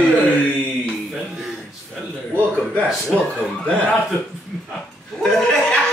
Hey. Fenders, fenders. Welcome back. Welcome back. Not the,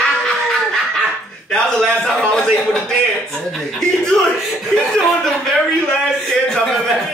That was the last time I was able to dance. That nigga. He doing, he doing the very last dance I've ever had.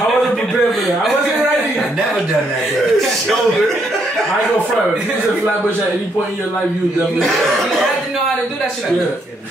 I wasn't prepared for that. I wasn't ready. I never done that. Though. Shoulder. I go gonna front. If you was in Flatbush at any point in your life, you would definitely. You have to know how to do that shit. Like,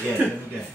Yeah. Again, again.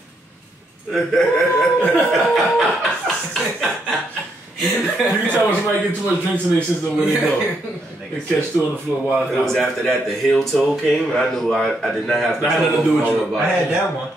You can tell when somebody get too much drinks in their system when they go. They catch two on the floor while It was after that the heel toe came, and I knew I, I did not have That had nothing to do with you. over I had that one.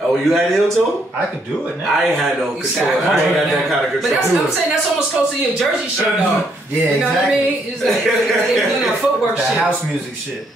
Oh, you had heel toe? I could do it now. I ain't had no control. sound I ain't got that kind of control. But that's what I'm saying that's almost close to your Jersey shit though. yeah, You know exactly. what I mean? It's like it's, you know, footwork The shit. house music shit.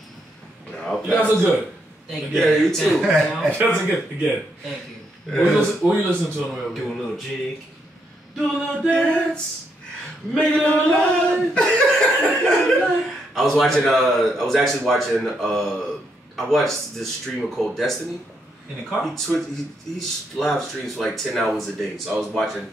Nah, I'll You guys are good. Thank you. Yeah, you too. You know? You guys are good. Again. Thank you. What you listen, what you listen to on the way over Do a little jig. Do a little dance. Make it a line. I was watching. Uh, I was actually watching. Uh, I watched this streamer called Destiny. In the He car? twi- he, he live streams for like ten hours a day. So I was watching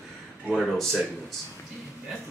one of those segments.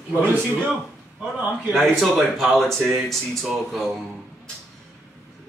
What What does does he he do? Hold on, I'm curious. Now he talk like politics. He talk. Um,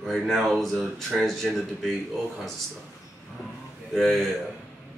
right now it was a transgender debate. All kinds of stuff. Yeah, yeah. yeah.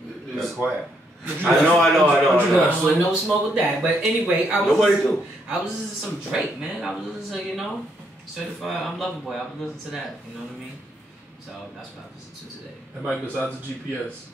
It, That's quiet. I know, I know, I know, I What you know. got? I want no smoke with that. But anyway, I was Nobody do. I was listening to some Drake, man. I was listening to, you know, Certified I'm Lover Boy. I was listening to that, you know what I mean? So that's what I listened to today. That might besides the GPS.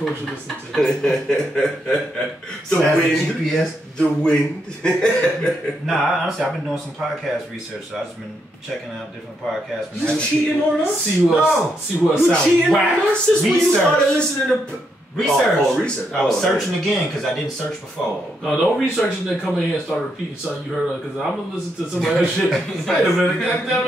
what you listen to? the Besides wind. GPS. The wind. Nah, I- honestly, I've been doing some podcast research. So I've just been checking out different podcasts. Been you asking cheating people- on us? See who else. No. See who You sounds cheating whack. on us? This when you started listening to. P- Research. Oh, oh, research. I was Oh, searching again because I didn't search before. Oh. No, don't research and then come in here and start repeating something you heard because I'm gonna listen to somebody else shit. Wait a minute, God damn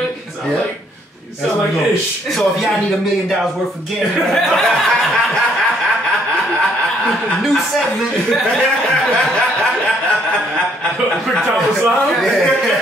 it. Sound Yeah. like you That's sound like we go. ish. So if y'all need a million dollars worth of game, new segment. Quick time was live. I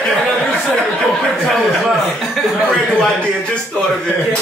got a new segment called Quick time was live. Brand new idea. Just thought of it.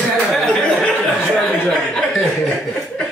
Yo, I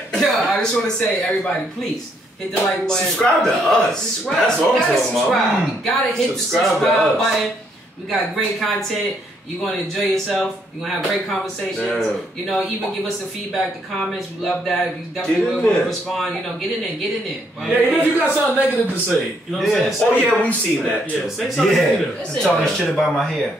just want to say, everybody, please hit the like button. Subscribe to us. Subscribe. That's you what I'm gotta about. subscribe. You gotta hit Subscribe the subscribe button. We got great content. You're gonna enjoy yourself. You're gonna have great conversations. Yeah. You know, even give us the feedback, the comments. We love that. We Get definitely will there. respond. You know, get in there, get in there. Yeah, even if you got something negative to say, you know what Yeah. I'm saying? Oh yeah, we've seen that Yeah, too. say something Yeah, negative. I'm talking shit about my hair.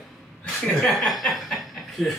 Yeah.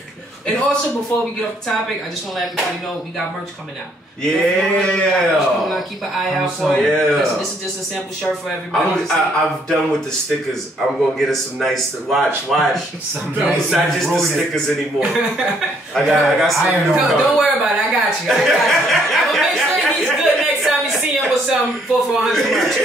And also, before we get off the topic, I just want to let everybody know we got merch coming out. We're Yeah. gonna keep an eye out for it. Yeah. This, this is just a sample shirt for everybody. I'm, to see. I, I'm done with the stickers. I'm gonna get us some nice. Watch, watch. Some No, it's not just the stickers anymore. I got, I got some I new. Don't, coming. don't worry about it. I got you. I got you. But make sure he's good next time you see him with some 4 for 100 merch.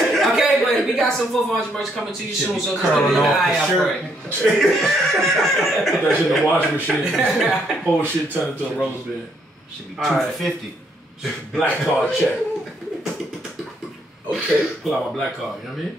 Okay, but we got some 4 for 100 merch coming to you Should soon, so just curling keep an off eye out for shirt. it. Put that shit in the washing machine. Whole shit turned into a rubber band. Should be All right. 250. Black card check. Okay. Pull out my black card, you know what I mean?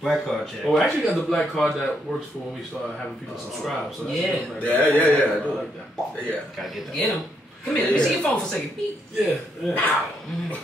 Black card check. Oh, I actually got the black card that works for when we start having people oh. subscribe. So that's Yeah. good right Yeah, yeah, yeah, I I do. like that. Yeah. Gotta get that. Get him. Come here. Let me see your phone for a second. Beep. Yeah, yeah.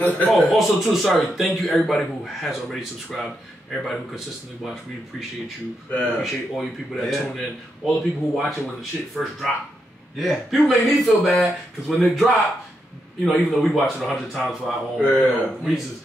oh, also too, sorry. Thank you everybody who has already subscribed. Everybody who consistently watch, we appreciate you. We appreciate all you people that Yeah. tune in. All the people who watch it when the shit first drop. Yeah. People make me feel bad because when they drop, you know, even though we watch it a hundred times for our own you know, Yeah. reasons,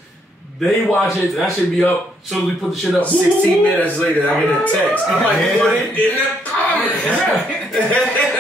they watch it. That should be up. As soon as we put the shit up, 16 woo! minutes later, I get a text. I'm like, Yeah. put it in the comments.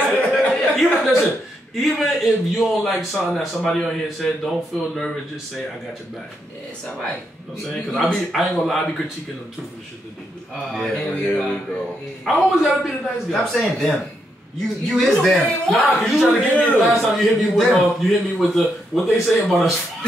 even if you don't like something that somebody on here said, don't feel nervous. Just say, "I got your back." Yeah, it's all right. You know what I'm saying? Because I be, I ain't gonna lie, I be critiquing them too for the shit that they do. Oh, Yeah, here we here go. go. Yeah. I always gotta be the nice guy. Stop saying them. You you, You is them. Nah, cause you trying to get me the last time you hit me You with uh, you hit me with the what they say about us.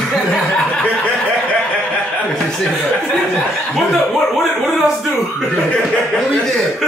You say that. what, the, what what did what did us do? what we did?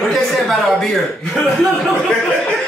What they say about our beard?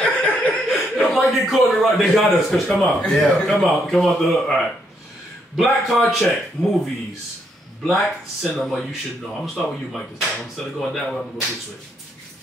Might get caught in the right. They got us. Cause come out. Yeah. Come out. Come out the hook. All right. Black card check. Movies. Black cinema. You should know. I'm gonna start with you, Mike. This time instead of going that way, I'm gonna go this way.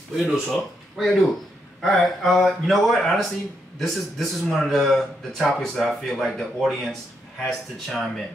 What you do, so? What you do? All right. Uh, you know what? Honestly, this is this is one of the the topics that I feel like the audience has to chime in.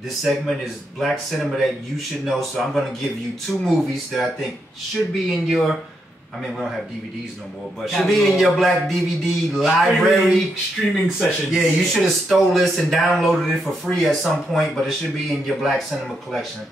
This segment is black cinema that you should know. So I'm going to give you two movies that I think should be in your. I mean, we don't have DVDs no more, but should be in your black DVD library. Streaming, streaming sessions. Yeah, you should have stole this and downloaded it for free at some point, but it should be in your black cinema collection.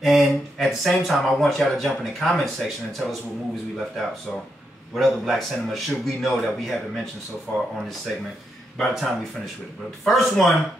And at the same time, I want y'all to jump in the comment section and tell us what movies we left out. So, what other black cinema should we know that we haven't mentioned so far on this segment by the time we finish with it? But the first one,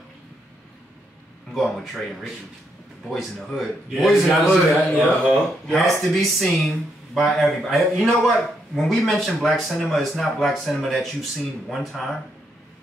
I'm going with Trey and Ricky. Boys in the Hood. Yeah, Boys in the you gotta see Hood that, yeah. Uh huh. has to be seen by everybody. You know what? When we mention black cinema, it's not black cinema that you've seen one time.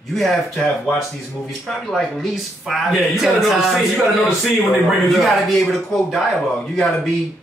You have to have watched these movies probably like at least five. Yeah, you ten gotta know the times. scene. You gotta know the scene when they bring it You up. You gotta be able to quote dialogue. You gotta be,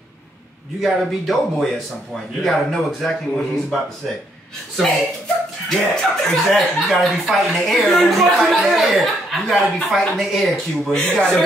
you gotta be Doughboy at some point. You Yeah. gotta know exactly what he's mm-hmm. about to say. So, yeah, exactly. You gotta be fighting the air. You gotta be fighting the air, you gotta be fighting the air, Cuba. You gotta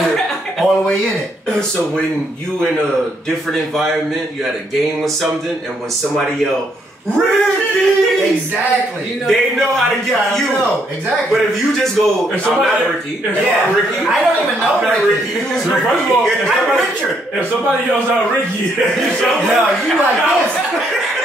be all the way in it. So when you in a different environment, you had a game or something, and when somebody yell, Ricky! Exactly. You know- They know how to get gotta you. know exactly. But if you just go, If I'm somebody- not Ricky. if- I'm Yeah. Ricky. I don't even know I'm not Ricky. Ricky. So first of all, if I'm somebody, Richard. if somebody yells out Ricky, you sound No, like- you like this.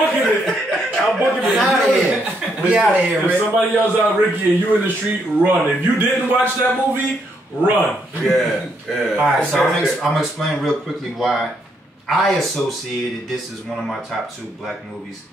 I'm booking it. I'm booking it. We out of here. We out of here, If somebody yells out Ricky and you in the street, run. If you didn't watch that movie, run. Yeah, yeah. All right, so I'm, ex- I'm gonna explain real quickly why I associated this as one of my top two black movies.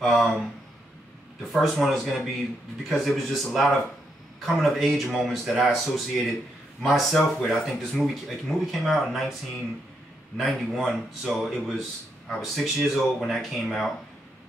Um, the first one is gonna be because there was just a lot of coming of age moments that I associated myself with. I think this movie the movie came out in 1991, so it was I was six years old when that came out,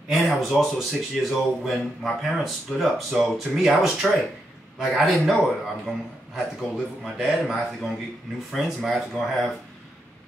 and I was also six years old when my parents split up. So to me, I was Trey. Like I didn't know it. I'm gonna have to go live with my dad. Am I have to go and get new friends? Am I have to go and have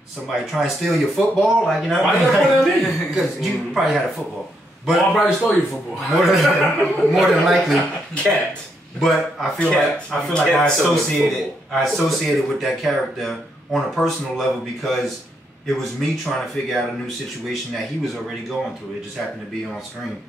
somebody try and steal your football? Like you know, Why you gotta put that in? because you mm-hmm. probably had a football, Well, I probably stole your football. more than more than likely. Cat. But I feel Kept- like I feel like I kept some with associated. I associated with that character on a personal level because it was me trying to figure out a new situation that he was already going through. It just happened to be on screen.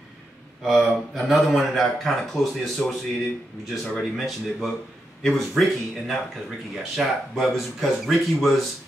Uh, another one that I kind of closely associated, we just already mentioned it, but it was Ricky, and not because Ricky got shot, but it was because Ricky was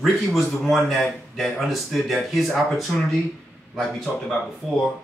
Ricky was the one that that understood that his opportunity, like we talked about before,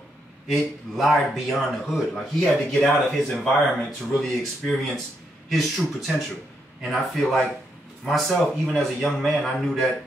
it lied beyond the hood. Like he had to get out of his environment to really experience his true potential. And I feel like myself, even as a young man, I knew that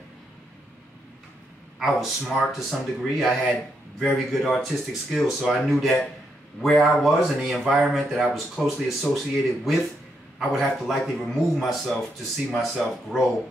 I was smart to some degree. I had very good artistic skills, so I knew that where I was and the environment that I was closely associated with, I would have to likely remove myself to see myself grow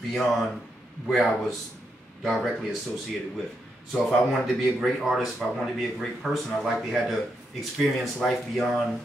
beyond where I was directly associated with. So if I wanted to be a great artist, if I wanted to be a great person, I likely had to experience life beyond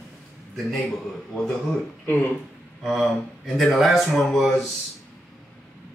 the neighborhood or the hood. Mm-hmm. Um, and then the last one was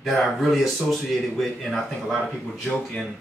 that I really associated with, and I think a lot of people joke and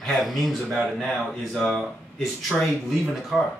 have memes about it now, is uh, is Trey leaving the car.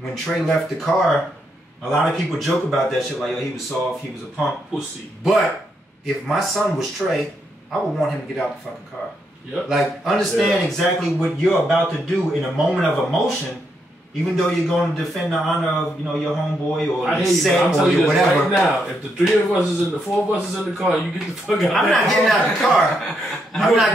When Trey left the car, a lot of people joke about that shit, like, yo, he was soft, he was a punk. Pussy. But if my son was Trey, I would want him to get out the fucking car. Yep. Like, understand Yeah. exactly what you're about to do in a moment of emotion, even though you're going to defend the honor of, you know, your homeboy or I your set I'm or your whatever. right now. If the three of us is in the four of us is in the car, you get the fuck out. I'm not getting car. out of the car. I'm not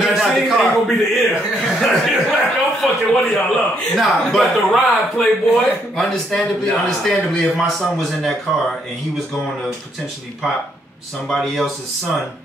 getting out of the car. Ain't gonna be the air. I'm fucking one of y'all up. Nah, But the ride, Playboy. understandably, Nah. understandably, if my son was in that car and he was going to potentially pop somebody else's son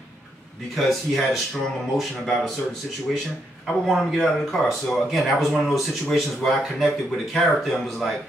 because he had a strong emotion about a certain situation, I would want him to get out of the car. So again, that was one of those situations where I connected with a character and was like,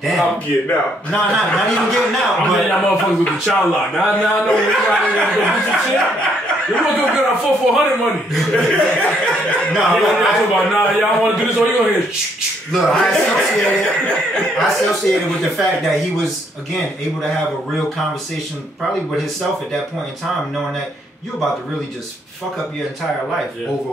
damn. I'm getting out. No, not, not even getting out, I'm getting but y'all motherfuckers with the child lock. Now, now I know we got to go do some shit. We gonna go get our four four hundred money. You no, know look, what I'm talking I, about? Nah, y'all want to do this? Or you gonna hear? look, I associated, I associated with the fact that he was again able to have a real conversation, probably with himself at that point in time, knowing that you're about to really just fuck up your entire life Yeah. over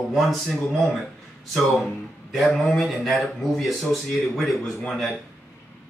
one single moment. So Mm-hmm. that moment and that movie associated with it was one that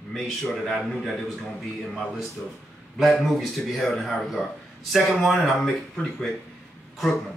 made sure that I knew that it was going to be in my list of black movies to be held in high regard. Second one, and I'm gonna make it pretty quick. Crooklyn.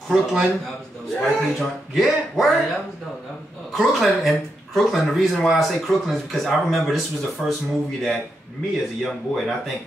Crooklyn. That was dope. Spike joint. Yeah, word. Yeah, that was dope. That was dope. Crooklyn and Crooklyn. The reason why I say Crooklyn is because I remember this was the first movie that me as a young boy, and I think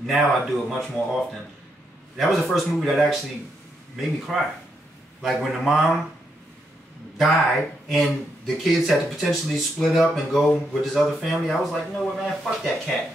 now I do it much more often. That was the first movie that actually made me cry. Like when the mom died and the kids had to potentially split up and go with this other family, I was like, you know what, man, fuck that cat.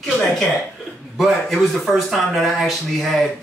Kill that cat. But it was the first time that I actually had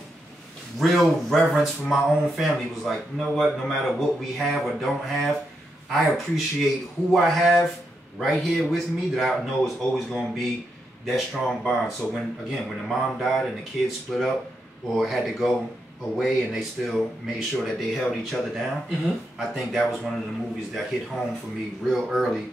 real reverence for my own family. It was like, you know what, no matter what we have or don't have, I appreciate who I have right here with me that I know is always going to be that strong bond. So when, again, when the mom died and the kids split up or had to go away and they still made sure that they held each other down, Mhm. I think that was one of the movies that hit home for me real early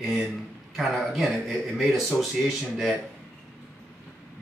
and kind of, again, it, it made association that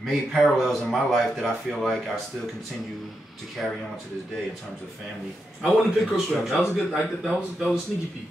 made parallels in my life that I feel like I still continue to carry on to this day in terms of family. I want to pick Crooklyn. That was a good. Like, that was that was a sneaky peek.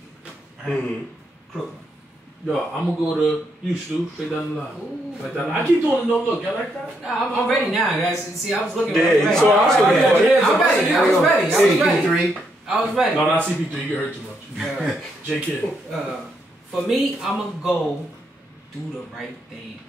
Mhm. Crooklyn. Yo, I'm gonna go to you, Stu. Straight down the line. Like that. I keep doing the no look. Y'all like that? Nah, I'm, I'm ready now, guys. See, I was looking. Yeah, I was ready. so I was I'm looking ready. for it. I'm ready. I was ready. I was ready. CP3. I was ready. No, not CP3. You get hurt too much. Uh, J Kidd. uh, for me, I'm gonna go do the right thing.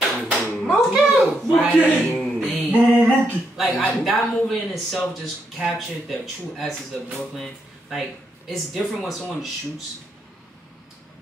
Mhm. Do the right Okay. thing. Mookie. Like I, that movie in itself just captured the true essence of Brooklyn. Like it's different when someone shoots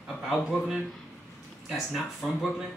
about Brooklyn that's not from Brooklyn.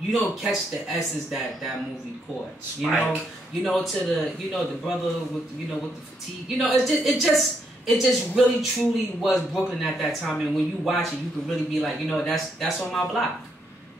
You don't catch the essence that that movie caught. You know, you know to the you know the brother with you know with the fatigue. You know, it just it just it just really truly was Brooklyn at that time. And when you watch it, you could really be like, you know, that's that's on my block.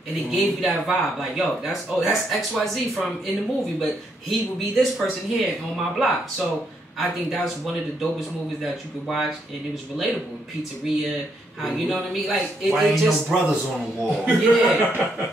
And it gave mm. you that vibe, like, yo, that's oh, that's X Y Z from in the movie, but he will be this person here on my block. So I think that was one of the dopest movies that you could watch, and it was relatable. Pizzeria, how you know what I mean? Like it, Why it ain't just no brothers on the wall? yeah.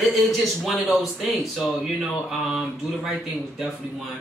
It, it just one of those things. So you know, um, do the right thing was definitely one,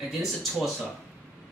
and then it's a toss up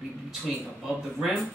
between above the rim.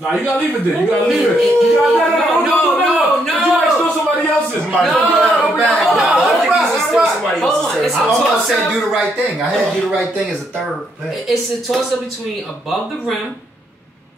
Nah, you gotta leave it there. You gotta leave it. It- it- You gotta, no, no, no, no, no, no. You gotta steal somebody else's. Might No, well get it no, no, No, I don't think alright, he's still alright. somebody Hold on, else's. it's I a almost toss said do the right thing. I had to do the right thing as a third. pick. It's a toss up between above the rim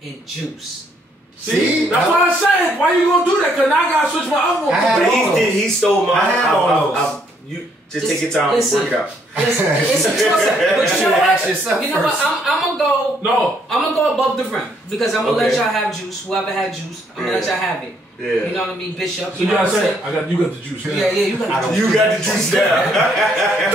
and juice. See? That's what I said. Why you gonna do that? Cause now I gotta switch my other one. I had he did. He stole mine. I have all I- I- those. I- you just It's- take your time. listen. Work it out. It's, it's a trust. up. But you know what? You know what? I'm, I'm gonna go. No. I'm gonna go above the rim because I'm gonna let y'all have juice. Whoever had juice, I'm gonna let y'all have it. Yeah. You know what I mean, Bishop. So You you know what I'm saying? I got you got the juice. Yeah, yeah, you I got don't- You got the juice down.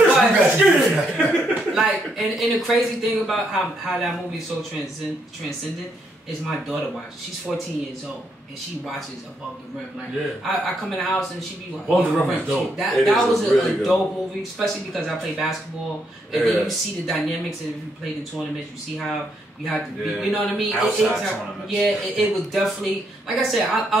But like, and, and the crazy thing about how, how that movie is so transcend, transcendent is my daughter watches. She's 14 years old and she watches Above the Rim. Like, Yeah. I, I come in the house and she be like, Above the oh, Rim is She- dope. That, It that is was a a, really a good dope movie, especially because I play basketball and Yeah. then you see the dynamics and if you played in tournaments, you see how you had to be, Yeah. you know what I mean? Outside it, it, tournaments. yeah, it, it was definitely, like I said, I, I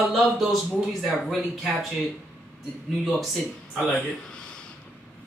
love those movies that really captured the New York City. I like it.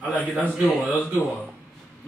I like it. That's a good one. That's a good one.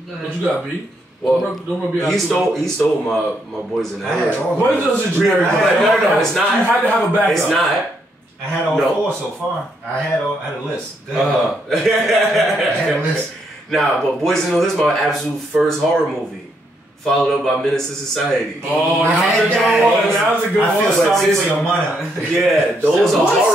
Go What you got, B? Well, don't rub, don't rub your he eyes stole. much. He stole my my boys in the I had hood. all What of is generic? I no, no, it's not. You had to have a backup. It's not. I had all No. four so far. I had all, I had a list. Go. Uh-huh. I had a list. Nah, but Boys in the Hood is my absolute first horror movie, followed up by Menace to Society. Oh, I that had was a good one. That was a good I feel one. But sorry for your mother. Yeah, those are What horror is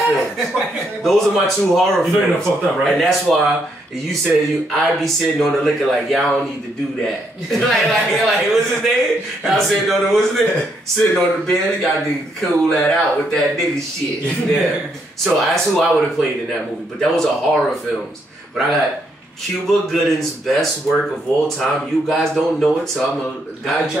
films. Those are my two horror You know you're films. fucked up, right? And that's why you said you I'd be sitting on the liquor like y'all don't need to do that. like, like, like what's his name? I was sitting on the what's his name? Sitting on the bed, y'all to cool that out with that nigga shit. Yeah. so that's who I would have played in that movie. But that was a horror films. But I got Cuba Gooding's best work of all time. You guys don't know it, so I'm gonna I guide bet you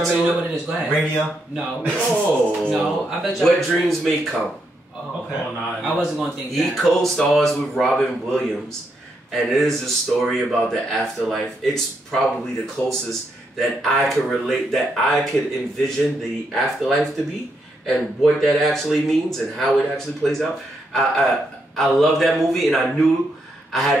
you know to what it. it is. Go ahead. Radio. No. Oh. No, I bet you- What dreams may come. Oh, Okay. Oh, nah, I wasn't gonna think He that. co-stars with Robin Williams, and it is a story about the afterlife. It's probably the closest that I could relate, that I could envision the afterlife to be, and what that actually means and how it actually plays out. I I, I love that movie, and I knew I had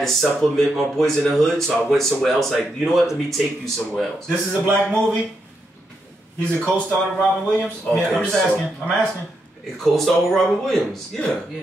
to supplement my boys in the hood, so I went somewhere else. Like, you know what? Let me take you somewhere else. This is a black movie. He's a co-star of Robin Williams. Okay, yeah, I'm just so- asking. I'm asking. It co-star with Robin Williams. Yeah. Yeah.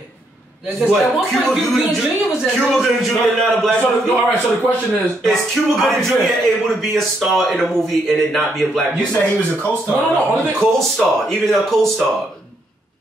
Because What? one Cuba Gooding Gooding Jr. was at Cuba Gooding Jr. not a black So, movie? no, all right. So the question is, Is Cuba Gooding Jr. able to be a star in a movie and it not be a black movie? You said he was a co-star. No, no, no, only co-star, even a co-star.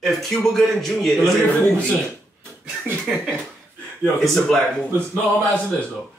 If Cuba Gooding Jr. Is in get the movie. Yo, it's a black movie. no, I'm asking this though.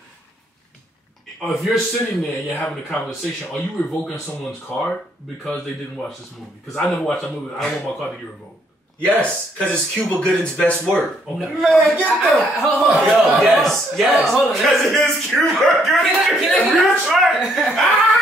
if you're sitting there and you're having a conversation, are you revoking someone's card because they didn't watch this movie? Because I never watched that movie. I don't want my card to get revoked. Yes, because it's Cuba Gooding's best work. Okay. Man, get the Hold on. Yo, yes, yes. Because it is Cuba Gooding. Can I, can I get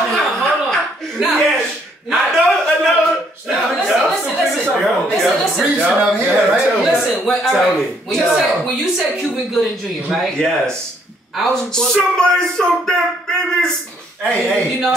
Hold on, hold on. Now, Yes, I know, I know. now, listen, listen, listen. Yeah, Listen, yeah. listen. Reaching up here, right? Listen, when, all Tell right, me. when you said when you said Cuban Gooding Jr., right? Yes. I was Somebody soak that baby's. Hey, hey. you know. I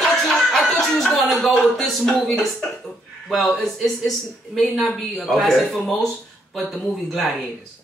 thought you I thought you was going to go with this movie. This well, it's it's, it's it may not be a classic Okay. for most, but the movie Gladiators.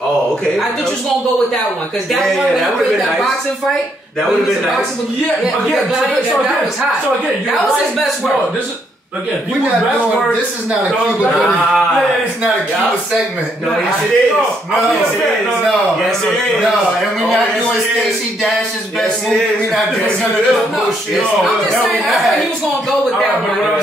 Oh, okay. I thought you was gonna go with that one because that Yeah, one yeah, when that he would've played been that nice. boxing fight. That when would've was been a nice. boxing with- Yeah, yeah, again, Gladiator, so, so that, that again, was hot. So again, you're that was right. his best No, work. this is again. We're not best doing. work- This is not a No, Cuba no, Nah. It's not a Yeah. Cuba segment. No, yes, it is. No, No, yes, just it saying, is. no, No, Yes, it is. No, and we're Oh, not yes, doing it is. Stacey Dash's best Yes, movie. We're not doing Yes, none of this is. bullshit. Yes, I'm just No, saying, we're I thought he was gonna go with that right, but what I'm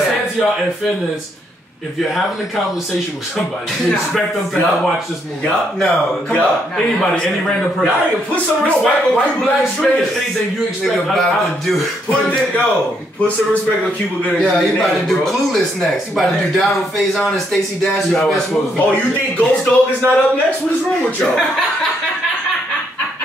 saying to y'all in fairness, if you're having a conversation with somebody, you expect them to Yeah. have watched this movie. Yup. No, come Yup. on. Anybody, any random person. Y'all even put some respect No, respect white, on white Cuba black, Gooding Spanish, Jr. anything you expect. Nigga about I- to do. Put it go. Put some respect on Cuba Gooding Yeah, he Jr. about to do bro. Clueless next. He about to do Donald Faison and Stacey Dash's Yeah, I was best supposed movie. to. Oh, you think Ghost Dog is not up next? What is wrong with y'all?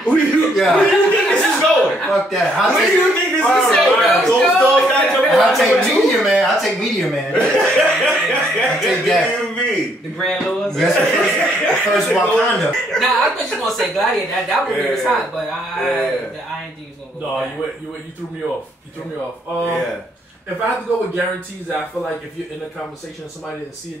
Where do you, Yeah. where do you think this is going? Fuck that. I'll Where do you think this is going? all right. Ghost Dog got to I'll take Media Man. I'll take Media Man. I'll take that. you mean? The Grand Lords. That's the first, the first Wakanda. Now I thought you was gonna say Gladiator. That, that movie was Yeah. hot, but I, Yeah. I, I didn't think he was gonna go. No, with you went, you went, you threw me off. You threw me off. Um, Yeah. If I had to go with guarantees, I feel like if you're in a conversation and somebody didn't see it,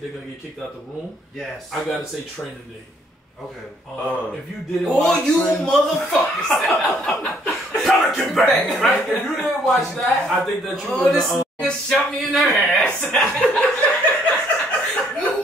they're gonna get kicked out the room. Yes. I gotta say Training Day. Okay. Um, Uh. if you didn't, Oh, watch you Training- motherfuckers! Pelican back, right? If you didn't watch that, I think that you Oh, would. this Um, nigga shot me in the ass.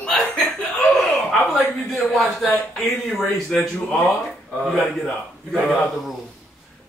I feel like if you didn't watch that, any race that you are, Uh, you gotta get out. You gotta get uh, out the room.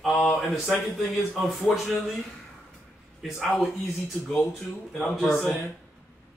Uh, and the second thing is, unfortunately, it's our easy to go to, and I'm just Purple. saying.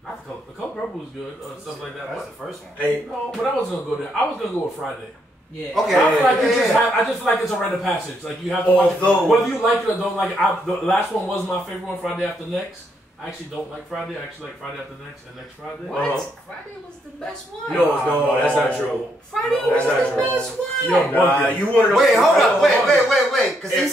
Not the color. The color purple was good, uh, stuff like that. That's But, the first one. Hey, no, but I was gonna go there. I was gonna go with Friday. yeah. Okay. I feel like yeah, it just yeah. ha- I just feel like it's a rite of passage. Like you have to watch it. Although- Whether you like it or don't like it. I, the last one was my favorite one. Friday after next. I actually don't like Friday. I actually like Friday after next and next Friday. What? Uh-huh. Friday was the best one. No, no, that's not true. Friday No, was that's the not true. best one. Yo, Nah, you want to Wait, hold up. Wait, wait, wait, wait. Because he If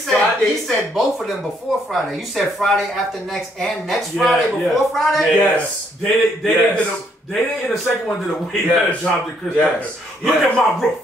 said Friday- he said both of them before Friday. You said Friday after next and next Yeah, Friday before yeah. Friday. Yes. They they Yes. did a they in the second one did a way Yes. better job than Chris Yes. Tucker. Look Yes. at my roof.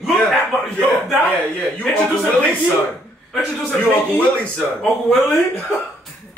Look Yeah. at my yo Yeah, that yeah, yeah. You introduce Uncle a Willie's son. Introduce a You Uncle Pinky. Willie's son. Uncle Willie.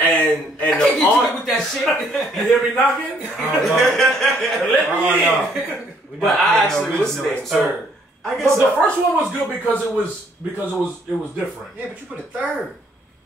And I and can't the get you aunt. with that shit. you hear me knocking? Let I me in. don't know. But I actually no listening, original so- third. I But guess the first one was good because it was because it was it was different. Yeah, but you put a third.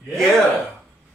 Yeah. Yeah.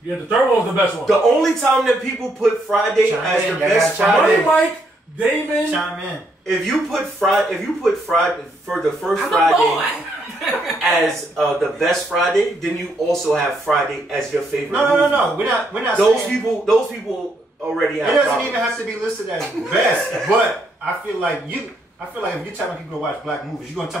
Yeah, the third one was the best one. the only time that people put Friday Chime as in, the best gotta Money Friday, Mike, Damon. Chime in. if you put Friday, if you put Friday for the 1st Friday as uh, the best Friday, then you also have Friday as your favorite. No, no, no, movie. no. We're not. We're not. Those saying, people, those people already It doesn't problems. even have to be listed as best, but I feel like you. I feel like if you're telling people to watch black movies, you're gonna tell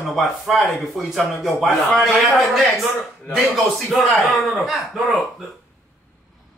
them to watch Friday before you tell them, yo, watch Nah. Friday Nah, after nah, next, no, no, then go see No, no, Friday. no, no, no, Nah. no, no.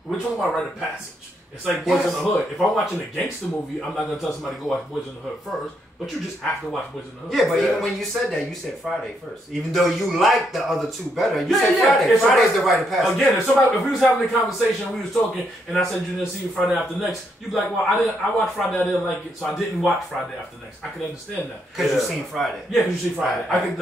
We're talking about rite of passage. It's like Boys Yes. in the Hood. If I'm watching a gangster movie, I'm not gonna tell somebody to go watch Boys in the Hood first. But you just have to watch Boys in the Hood. Yeah, but Yeah. even when you said that, you said Friday first. Even though you like the other two better, you Yeah, said yeah. Friday. It's a Friday's right- the right of passage. Again, if somebody, if we was having a conversation, we was talking, and I said you didn't see Friday after next, you'd be like, well, I didn't. I watched Friday, I didn't like it, so I didn't watch Friday after next. I can understand that. Because Yeah. you've seen Friday. Yeah, because you see Friday, I Right. can,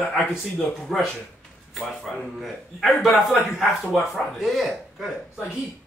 I can see the progression. Watch Friday. Good. Everybody, I feel like you have to watch Friday. Yeah, yeah. Good. It's like Heat.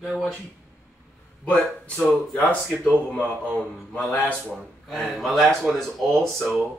You gotta watch Heat. But so y'all skipped over my um my last one. Go ahead. And my last one is also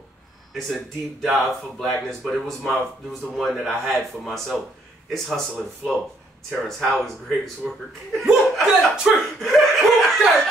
it's a deep dive for blackness, but it was my it was the one that I had for myself. It's Hustle and Flow. Terrence Howard's greatest work. Whoop that trick. Whoop that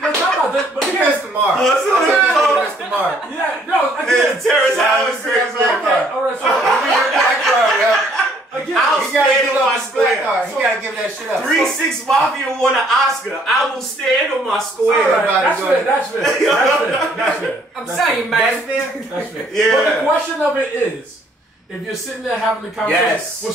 Let's talk about this, but You again, missed the mark. Hustle and You Flow. missed the mark. yeah, no, Man, again, Terrence Howard's greatest work. okay, all right, so Give me your black yeah. Again, I'll stand on my his black square. card. He gotta give give that shit up. Three Six Mafia won an Oscar. I will stand on my square. Alright. That's fair. That's fair. That's fair. That's fair. I'm That's saying, That's man. fair. That's fair. Yeah. But the question of it is, if you're sitting there having a conversation Yes. with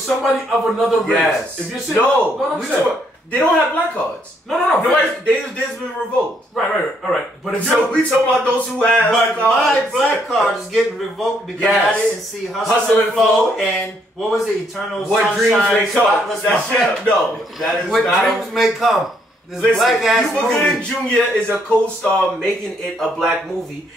somebody of another race, Yes. if you're sitting, no, no, no, we saying- talk, they don't have black cards. no, no, no, Nobody, they, there's been revoked. right, right, right, all right. But if So you, we talking about those who have But my cards. black card is getting revoked because Yes. I didn't see Hustle, Hustle and and Flow Flow. and what was it, Eternal What Sunshine, dreams may come. That's Mind. it. No, that is What not. dreams may come. This Listen, black ass Cuba movie. Gooding Jr. is a co-star making it a black movie,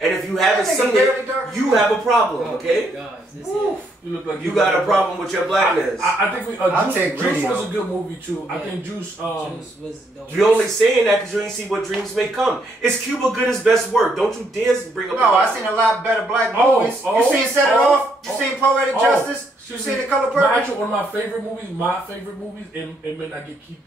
and if you haven't seen it, you have a problem. Oh, Okay, God, this Woo. You look like you got a problem with your blackness. I, I think we, uh, I'll Juice, take Juice was a good movie too. I think Juice. Um, Juice was dope. You're only saying that because you ain't see what dreams may come. It's Cuba Gooding's best work. Don't you dare bring up. No, I seen a lot better black Oh, movies. oh, you seen Set It oh, Off? You oh, seen Poetic oh, Justice? You excuse seen The Color My Purple? actual, one of my favorite movies, my favorite movies, and it may not get keep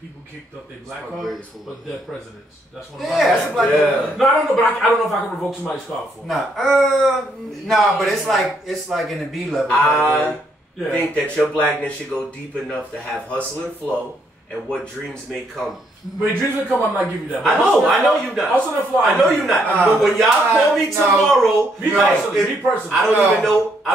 people kicked up their black my card, greatest but Dead Presidents. That's one of Yeah, my that's a black Yeah. No, I don't know, but I, I don't know if I can revoke somebody's card for. it. Nah, uh, nah, but it's like it's like in the B level. I Yeah. think that your blackness should go deep enough to have hustle and flow, and what dreams may come. But dreams will come. I'm not giving you that. I know, Hustle and I know Flow- you not. Hustle and Flow. I know you're not. Uh, but when y'all call uh, me no. tomorrow, Me No. personally. Me personally. I don't No. even know. I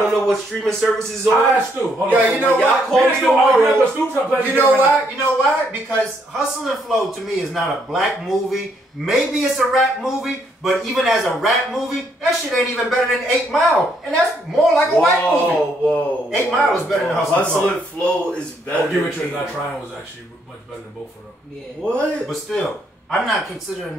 don't know what streaming services on. I asked Stu. Hold Yeah, on. you know When y'all what? call Me me Stu tomorrow. but Stu's not playing You know game right why? You know why? Because Hustle and Flow to me is not a black movie. Maybe it's a rap movie, but even as a rap movie, that shit ain't even better than Eight Mile, and that's more like a white movie. Whoa, whoa. Eight whoa, Mile is better than. Hustle and Hustle Flow. and Flow is better. I'll give it than to you. Not King. trying was actually much better than both of them. Yeah. What? But still, I'm not considering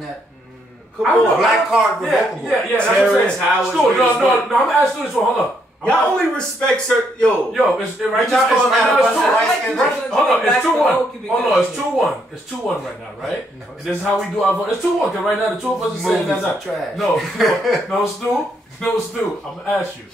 that. mm, Come I don't on. know. Black card revocable. yeah, yeah. yeah That's Terrence what I'm saying. Stu, no, no, no. I'm asking this one. Hold up. Y'all not- only respect certain. Yo, Yo, it's it, right now. It's, right now it's two. of Right, light-skinned right, bitches. hold on, it's two one. Hold on, it's two one. It's two one right now, right? No, And this is how we do our vote. It's two one. Cause right now the two of us are saying Movies that. are trash. No, no, no, Stu, no, Stu. I'm gonna ask you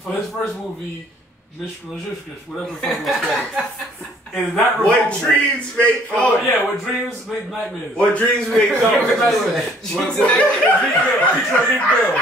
for his first movie, Mishka Mishka, whatever the fuck it was called. Is that what revocable? dreams may Oh come? yeah, what dreams make nightmares. What dreams may No, come? it's not- what- what- what- Meek Mill, featuring Meek Mill.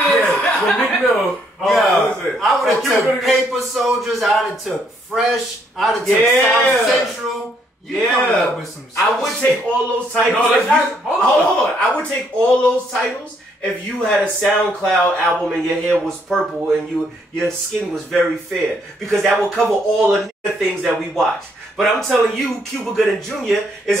Yeah, with Meek Mill. Oh, Yeah, what is it? I would have Oh, Cuba took Gooding- Paper Soldiers. I'd have took Fresh. I'd have took Yeah. South Central. You Yeah. coming up with some I would shit. take all those titles. No, if let's you, not- hold hold, on. hold on. I would take all those titles if you had a SoundCloud album and your hair was purple and you your skin was very fair, because that will cover all the things that we watch. But I'm telling you, Cuba Gooding Jr. is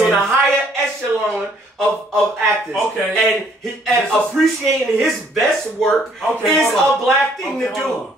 on a higher echelon of, of actors. Okay. And, he, and appreciating his best work Okay, is a black thing Okay, to do.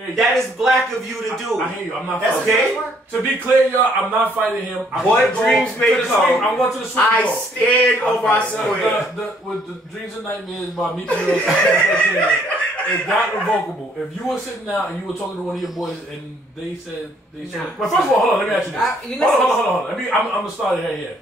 On. Hear you. That is black of you to do. I, I hear you. I'm not That's. Okay. his work. To be clear, y'all, I'm not fighting him. I'm What dreams to may come. swing. I'm going to the swing. I vote. stand on my The, square. the, the, with the Dreams and Nightmares by Meek Mill is not revocable. If you were sitting down and you were talking to one of your boys and they said they said, Nah. well, first of all, hold on, let me ask you this. I- you hold on, hold on, hold on, hold on. Let me, I'm, I'm gonna start it right here.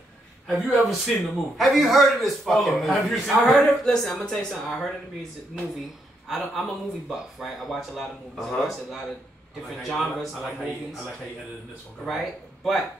Have you ever seen the movie? Have you heard of this Hold fucking on. movie? Have you seen? I heard movie? of. Listen, I'm gonna tell you something. I heard of the music movie. I don't. I'm a movie buff, right? I watch a lot of movies. Uh-huh. I watch a lot of different like how you- genres I like of how you, movies, I like how you edited this one. right? But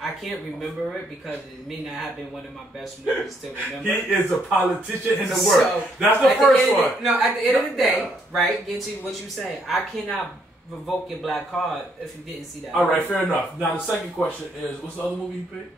I can't remember it because it may not have been one of my best movies to remember. He is a politician in the So, world. That's the first end of one. the- no, at the end of the day, right? Get to what you say. I cannot revoke your black card if you didn't see that. All right, movie. fair enough. Now the second question is, what's the other movie you picked?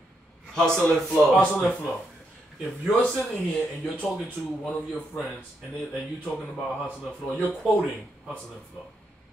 Hustle and flow. Hustle and Flow. If you're sitting here and you're talking to one of your friends and they, and you're talking about Hustle and Flow, you're quoting Hustle and Flow.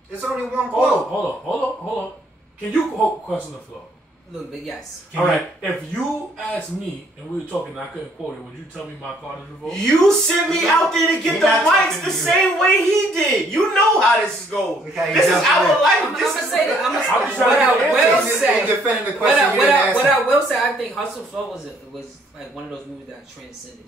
It's only one Hold on, quote. hold on, hold on, hold on. Can you quote Hustle and Flow? A little bit, yes. Can All you- right. If you asked me and we were talking and I couldn't quote it, would you tell me my card is revoked? You sent me out there to get He the not mics the to you. same way he did. You know how this goes. Look how This is jumped our in. life. I'm, I'm this gonna is say that. I'm I'm gonna just say what trying I to get will answers. In- in say. defending the What question, I, what, I, what. I will say, I think Hustle Flow was a, was like one of those movies that transcended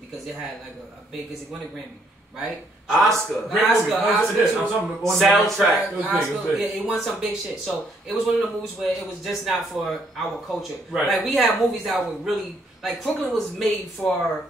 because it had like a, a big because it won a Grammy, right? Oscar. Great Oscar, movie. No, it's- Oscar it is. too. I'm about Soundtrack. It was big, it Oscar, was big. yeah, it won some big shit. So it was one of the movies where it was just not for our culture. Right. Like we had movies that were really like Crooklyn was made for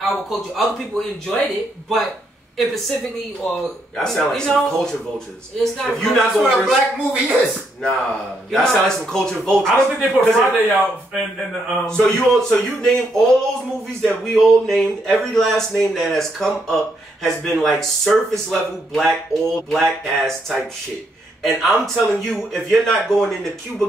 our culture. Other people enjoyed it, but it specifically or Y'all sound like you some culture vultures. It's not. If you're not That's what a black movie is. nah, You y'all know- sound like some culture vultures. I don't think they put 'Cause it- Friday out and, and um. So you all, so you name all those movies that we all named. Every last name that has come up has been like surface level black, old black ass type shit. And I'm telling you, if you're not going into Cuba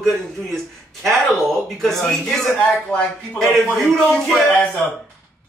Gooding Jr.'s catalog, because he you isn't act like people And are if you don't Cuba care- as a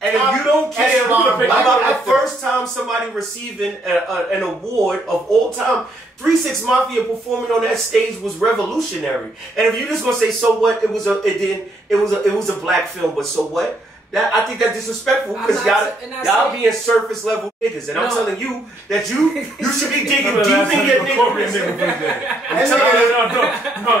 And if you don't care Echelon about the first time somebody receiving a, a, an award of all time, Three Six Mafia performing on that stage was revolutionary. And if you're just gonna say so what, it was a it didn't it was a it was a black film, but so what? That I think that's disrespectful because y'all sa- I y'all say- being surface level niggas, and I'm telling you that you you should be digging Remember deep in your you nigga niggas. for that? That No, no, no,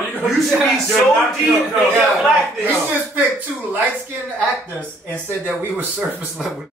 no, you, You should be so not- deep no, in your blackness He just picked two light skinned actors and said that we were surface level.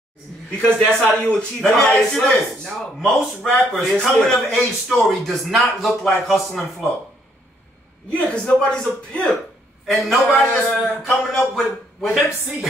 because that's how you achieve Let the me ask highest you levels. this. No. Most rappers Yes, coming yes. of age story does not look like Hustle and Flow. Yeah, because nobody's a pimp. And nobody Uh, is coming up with, with Pimp C.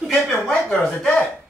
pimping white girls at that.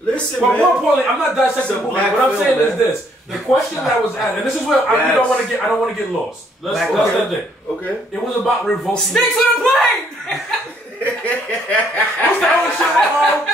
Listen, But man. more importantly, I'm not dissecting the movie. What I'm film, saying is this: the question that was asked, and this is where I Yes. don't want to get. I don't want to get lost. Let's Black let's film. it. Okay. It was about revoking. Stick to the plane. What's the other shit with um?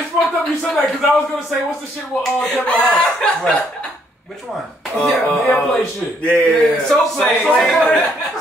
It's fucked up you said that because I was gonna say what's the shit with uh Kevin Hart? Right. Which one? Uh, Yeah, uh, The airplane shit. Yeah, yeah, yeah. So play.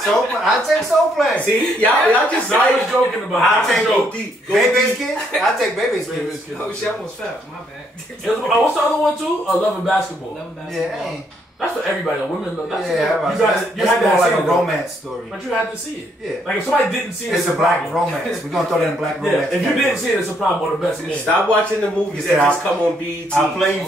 Soul Plane. I take Soul Plane. See, y'all, y'all just No, I was joking about. I take It was a go joke. deep. Go Baby's deep. Kids? I take Baby's Baby's Kids. Kids. Oh shit, I almost fell. My bad. Oh, what's the other one too? Uh, Love and Basketball. Love and Yeah, basketball. ain't. That's for everybody. Women love. That's Yeah, you I got that's, you that's had to more have like seen a it, romance story. But you had to see it. Yeah. Like if somebody didn't see it, It's a black romance. We're gonna throw that in black Yeah. romance. If you didn't see it, it's a problem. Or the best man. Stop watching the movies You that just come on BET. I'll play you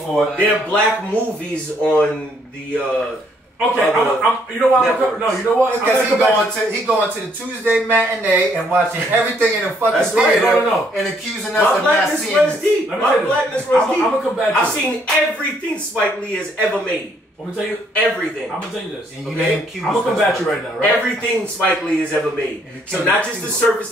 for it. They're black movies on the. uh Okay, I'm, Other I'm, you know what? I'm gonna, no, you know what? I'm Because gonna he going to he going to the Tuesday matinee and watching everything in the fucking That's right. theater No, no, no. and accusing us My of not blackness seeing runs this. deep. Let me My blackness runs I'm- deep. I'm gonna come back I've seen everything Spike Lee has ever made. Let me tell you. Everything. I'm gonna tell you this. And you Okay. named I'm gonna come best back to you right now, right? Everything Spike Lee has ever made. So not to just the surface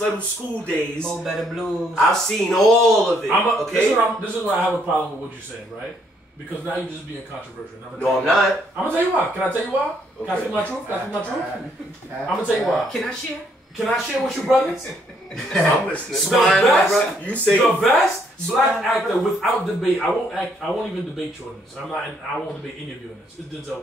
level School Daze. Mo Better Blues. I've seen all of it. I'm a, this, okay. is what I'm, this is why I have a problem with what you're saying, right? Because now you're just being controversial. I'm No, I'm you why. not. I'm gonna tell you why. Can I tell you why? Can I Okay. speak my truth? Can I speak my truth? I'm I'm gonna tell you why. Can I share? Can I share with you, brothers? I'm listening. The best, You say the best black actor without debate. I won't act. I won't even debate you on this. I'm not. I won't debate any of you on this. It's Denzel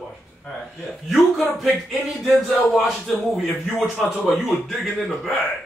Washington. Alright, yeah. You could have picked any Denzel Washington movie if you were trying to talk about you were digging in the bag.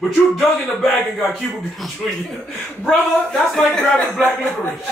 But you dug in the bag and got Cuba Gooding Jr. Brother, that's like grabbing black licorice.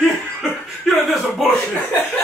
You, you done did some bullshit.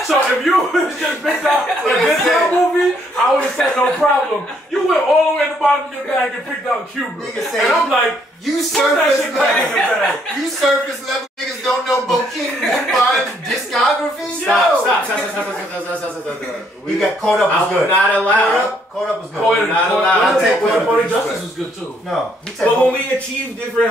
So if you just picked out a Denzel movie, I would have said no problem. You went all the way at the bottom of your bag and picked out Cuba. Nigga say- And I'm like, You put surface shit back in the level. You surface level niggas don't know Bokeem Woodbine's discography? Stop, Yo. stop, stop, stop, stop, stop, stop, stop, stop, stop, stop. We got caught up I was will good. not Caught allow. up, caught up was good. Poetic, not poetic, allowed. I'll take poetic, one. poetic justice was good too. No, we take But when we achieve different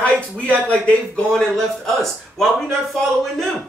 heights, we act like they've gone and left us. Why are we not following them?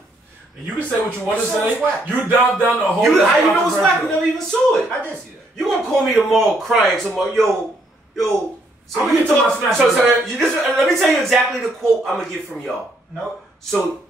And you can say what you want to say. whack. You dive down the whole. You, how you know it's whack? You never even saw it. I did see that. You gonna call me tomorrow crying tomorrow? Yo, yo. So I'ma you get to my smash So, so up. you just, uh, let me tell you exactly the quote I'm gonna get from y'all. Nope. So,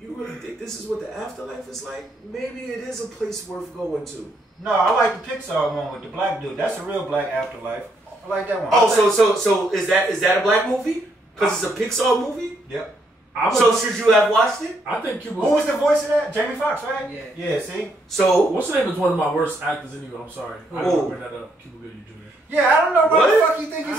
you really think this is what the afterlife is like? Maybe it is a place worth going to. No, I like the Pixar one with the black dude. That's a real black afterlife. I like that one. Oh, so so so is that is that a black movie? Because it's a Pixar movie. Yep. I, So should you have watched it? I think Cuba. Who was the voice of that? Jamie Foxx, right? Yeah. Yeah, see? So What's the name is one of my worst actors anyway. I'm sorry. I Who? didn't bring that up. Cuba Gooding Jr. Yeah, I don't know why What? the fuck you think he's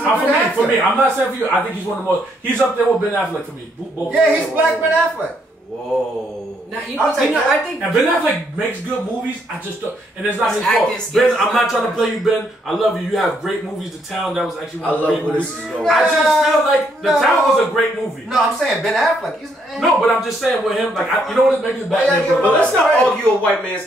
a Uh, good for me, actor. for me, I'm not saying for you. I think he's one of the most. He's up there with Ben Affleck for me. Both. Yeah, he's Black Ben Affleck. Whoa. Now, you, I'll you know, that. I think And Ben Affleck makes good movies. I just don't, and it's not His his fault. Ben, I'm not not trying to play you, Ben. I love you. You have great movies. The Town, that was actually one of the love great where this movies. is going. I just feel like The No. Town was a great movie. No, I'm saying Ben Affleck. He's, eh. No, but I'm just saying with him, like I, you know what? Maybe the Why Batman. y'all give But let's not Right. argue a white man's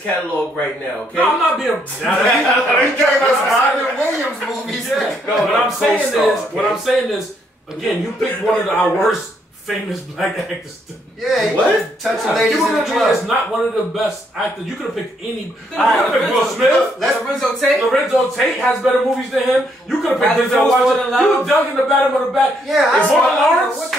catalog right now, okay? No, I'm not being. he gave us Robin Williams movies. Yeah. No, what I'm saying co-star, is, what? I'm saying is, again, you picked one of the, our worst famous black actors. To, Yeah, What? touching Yeah, ladies Cuba in the Gooding is not one of the best actors. You could have picked any. You could have picked Will Smith. Let's Larenz Tate. Larenz Tate has better movies than him. You could have picked Bradley Denzel Cooper's Washington. Falling in You dug in the bottom of the back. Yeah, I Is saw Martin. Lawrence? What the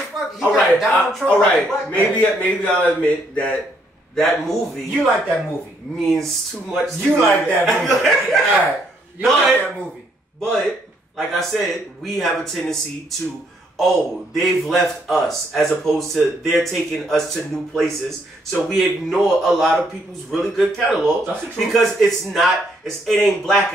fuck? He all got Donald I- Trump all like a right. black Maybe man. maybe I'll admit that that movie You like that movie. means too much. to You me. like that movie. All right. You No, like that movie. But like I said, we have a tendency to oh, they've left us, as opposed to they're taking us to new places. So we ignore a lot of people's really good catalogs That's the truth. because it's not, it's, it ain't black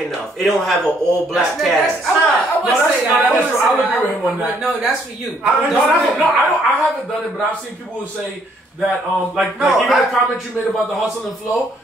enough. It don't have an all black That's- cast. that's- I would, I would No, that's- say no. I that's would say I would that. agree with him on that. No, that's for you. I, no, That's that's, for you. no, I don't. I haven't done it, but I've seen people who say that, um, like, No, like even I- the comment you made about the hustle and flow.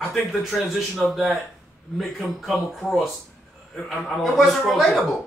I think the transition of that make come come across. I, I don't. It wasn't misquote relatable.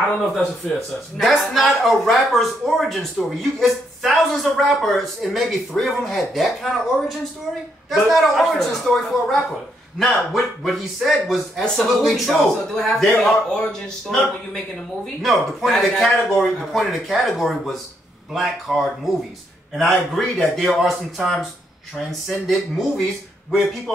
I don't know if that's a fair assessment. Nah, That's not a rapper's origin story. You, it's thousands of rappers, and maybe three of them had that kind of origin story. That's But- not an origin enough. story for a rapper. Now, what what he said was absolutely movie, true. though, So do it have to there be are an origin story No. when you're making a movie? no. The point of the That- that- category. The Alright. point of the category was black card movies, and I agree that there are sometimes transcendent movies where people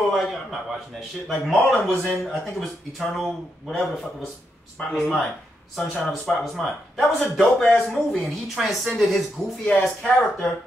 are like, I'm not watching that shit." Like Marlon was in, I think it was Eternal, whatever the fuck it was, Spotless Mhm. Mind. Sunshine of a Spotless Mind. That was a dope ass movie, and he transcended his goofy ass character.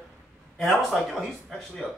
And I was like, yo, he's actually a,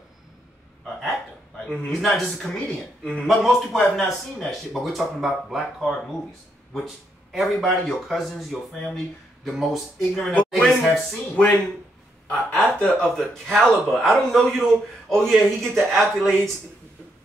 a actor. Like Mhm. he's not just a comedian. Mhm. But most people have not seen that shit. But we're talking about black card movies, which everybody, your cousins, your family, the most ignorant of But when, have seen. when uh, actor of the caliber, I don't know. You don't. Oh yeah, he get the accolades.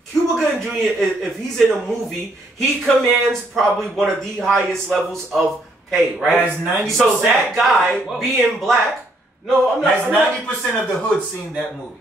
Cuba Gooding Jr. If he's in a movie, he commands probably one of the highest levels of pay. Right. As 90%. So that guy Whoa. being black. No, I'm not. Has ninety percent of the hood seen that movie?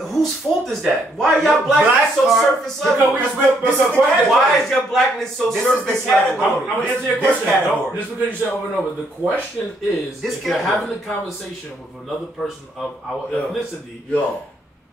Whose fault is that? Why are y'all black, Black so card- surface Because level? we- Because because- this is because the why- category. Why is your blackness so This is the surface level? category. I'm, I'm gonna answer your This question. Don't- category. just because you said over and over, the question is: This if you're category. having a conversation with another person of our Yeah. ethnicity, Yo,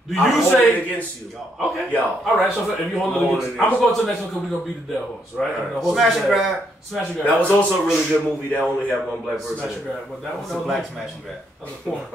do you I'm say? against you. Okay. Yo. All right. So if you hold I'm it holding against, it I'm gonna against go to the next one because we're gonna beat the dead horse, right? All And horse Smash and grab. Smash and grab. That was also a really good movie that only had one black person. smash and grab. But that What's one a black was smash and grab? That was a porn.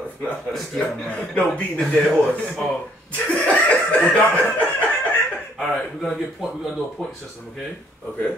Yeah, no, beating the dead horse. Oh. Without- All right, we're gonna get point. We're gonna do a point system, okay? Okay.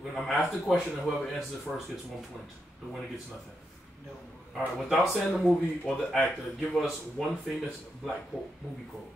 When I'm asked the question, and whoever answers it first gets one point. The winner gets nothing. All right, without saying the movie or the actor, give us one famous black quote, movie quote.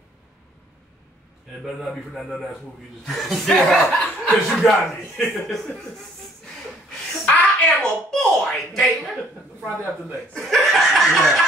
And it better not be from that nut ass movie you just because you got me. I am a boy, Damon. Friday after next. Yeah.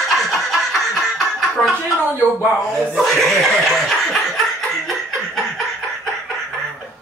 Crunching on your balls.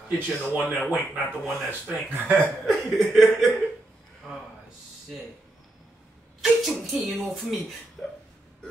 Get you in the one that wink, not the one that stink. Oh shit. Get your hand off me.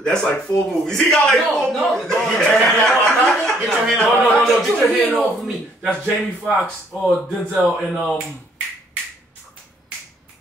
That's like four movies. He got like No, four no, movies. no. Get your hand out my pocket. Get your hand No, no, no, no. Get your hand off me. That's Jamie Foxx or Denzel and um.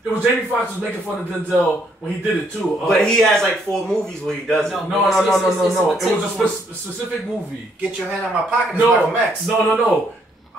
It was Jamie Foxx was making fun of Denzel when he did it too. Uh, But he has like four movies where he does it. No. no, no, no, no, no, no. It was a spe- specific movie. Get your hand out of my pocket. It's No, Malcolm X. no, no, no.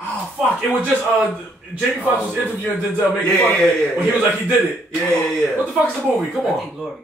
Oh fuck! It was just uh, Jamie Foxx was Oh. interviewing Denzel making Yeah, fun of yeah, yeah, when he yeah. was like he did it. Yeah, yeah, yeah. What the fuck is the movie? Come I on. think Glory.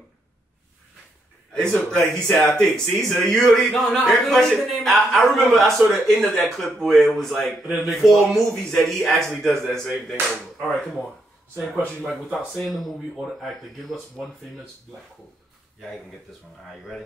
It's a, like he said, I think. See, so you already. No, no, that I question- the name I, I remember movie. I saw the end of that clip where it was like And then make four fun. movies that he actually does that same thing over. All right, come on. Same question, Mike. Without saying the movie or the actor, give us one famous black quote. Yeah, you can get this one. All right, you ready?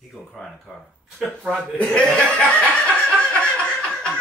He gonna cry in the car. Friday.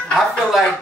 I feel like,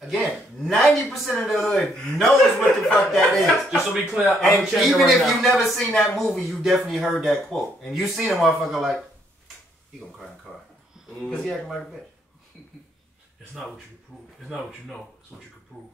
again, ninety percent of the hood knows what the fuck that is. Just to be clear, I'm And even right if now. you never seen that movie, you definitely heard that quote. And you seen a motherfucker like, he gonna cry in the car. Because he acting like a bitch. It's not what you can prove. It's not what you know. It's what you can prove.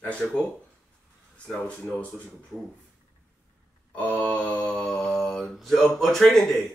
That's your quote? It's not what you know, it's what you can prove. Uh, j- uh, uh, training day.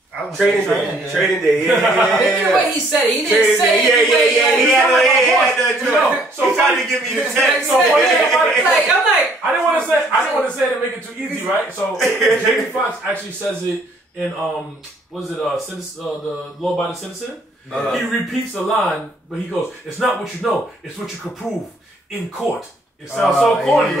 I was Training day. yeah. Training day. Yeah, yeah, yeah, Look yeah. at what he said. He didn't Trading say day. it Yeah, yeah, yeah. He had, like yeah, a he had boss. that No, joke. so So trying to give me the text. So funny thing about it- like I'm like I didn't want to say. I didn't want to say it to make it too easy, right? So Jamie Foxx actually says it in um, was it uh, citizen, uh the Law Abiding Citizen? Uh-huh. He repeats the line, but he goes, "It's not what you know; it's what you can prove in court." It sounds so corny, yeah,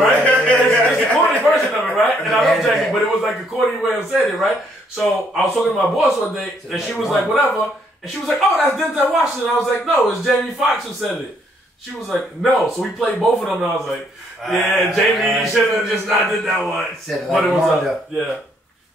right? yeah, yeah, It's, it's a corny version of it, right? And I love Yeah. Jackie, but it was like a corny way of saying it, right? So I was talking to my boss one day, and she was like, "Whatever," and she was like, "Oh, that's Denzel Washington." I was like, "No, it's Jamie Foxx who said it." She was like, "No," so we played both of them, and I was like, "Yeah, Jamie, you should have just not did that one." Said it But it was Wanda. uh, yeah,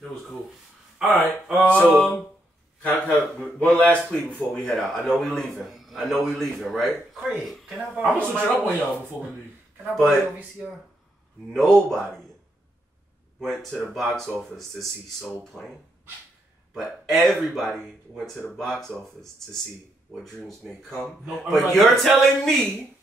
it was cool. All right, um, So- Can I- can I- one last plea before we head out. I know we're leaving. I know we're leaving, right? Craig, can I borrow I'm gonna switch it up on y'all before we leave. Can I borrow But- your VCR? Nobody went to the box office to see Soul Plane, but everybody went to the box office to see What Dreams May Come. No, but everybody- you're telling me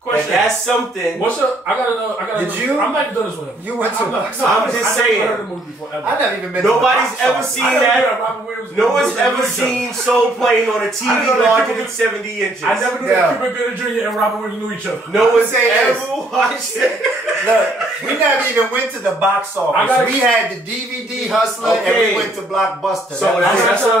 Question. that's something. What's up? I gotta know. I gotta Did know. you? I'm not even done this one. You went to I'm, not, no, I'm just I never saying. heard of the movie before, ever. I never even been. Nobody's ever seen that. knew that Robin Williams No one's ever Willis knew each seen Soul Plane on a TV didn't know that larger than 70 inches. I never knew Yeah. that Cuba Gooding Jr. and Robin Williams knew each other. no one's ever watched it. Look, we never even went to the box office. gotta- we had the DVD Hustler and we went to Blockbuster. So That was I'm that's- it. gonna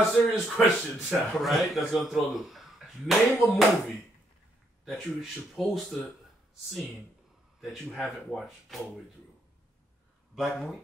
ask you a serious question, right? That's gonna throw loop. Name a movie that you're supposed to seen that you haven't watched all the way through. Black movie.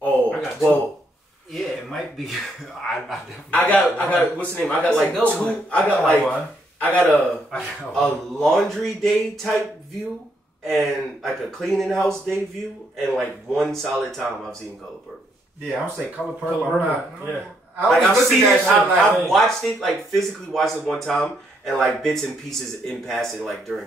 Oh, I got well, Yeah, it might be. I, I, definitely I got, I got, what's the name? I got like good two, one. I got like, one. I got a, I got a laundry day type view and like a cleaning house day view and like one solid time I've seen Color Purple. Yeah, I'm say color purple. Color I'm Purple, not. yeah. I Like always I've seen it, that I've, like, I've watched it like physically watched it one time and like bits and pieces in passing like during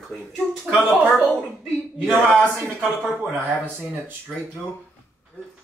cleaning. You too Color old Purple? to be- You know how I seen the color purple and I haven't seen it straight through?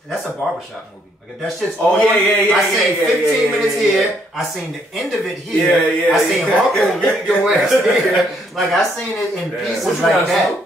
That's a barbershop movie. Like that shit's Oh, on. yeah, yeah, yeah, I yeah, seen yeah, 15 yeah, yeah, minutes yeah, here. yeah. I seen the end of it here. Yeah, yeah, I seen yeah. Uncle Rick your ass here. Like I seen it in Yeah. pieces What like got, that.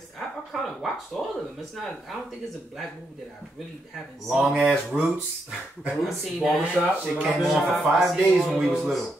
Sue? Damn, I, it's, I, I kind of watched all of them. It's not. I don't think it's a black movie that I really haven't seen. Long seen. ass roots. I've seen Barbershop. that. Shit What came about on for five days when we was little.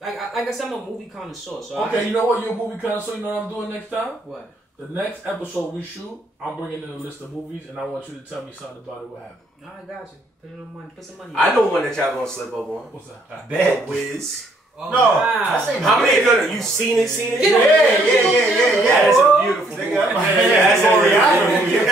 Like, I, like I said, I'm a movie connoisseur. So Okay, I, you know what? You're a movie connoisseur. You know what I'm doing next time? what? The next episode we shoot, I'm bringing in a list of movies, and I want you to tell me something about it. What happened? I got you. Put it on money. Put some money. I know one that y'all gonna slip up on. What's that? I bet. Wiz. Oh, No, wow. How many gonna you seen it, seen it? Yeah, yeah, yeah, yeah, yeah. That is a beautiful movie. Yeah, that's a L'Oreal beautiful movie.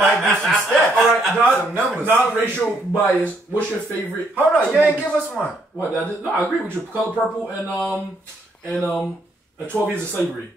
Might be some steps. All right, not Some numbers. not racial bias. What's your favorite? Hold on, two you ain't give us one. What? I did, no, I agree with you. Color Purple and um and um and Twelve Years of Slavery.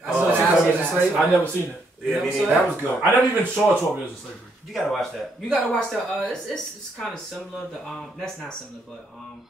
That's what so I that said. was a? I never seen it. Yeah, me neither. That was good. I never even saw Twelve Years of Slavery. You gotta watch that. You gotta watch the. Uh, it's it's, it's kind of similar. The um, that's not similar, but um,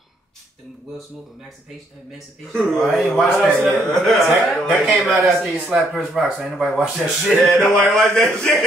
the Will Smith Emancipation. Emancipation. Oh, I ain't watched that yet. That, that came out after you slapped Chris Rock, so ain't nobody watch that shit. Yeah, nobody watched that shit.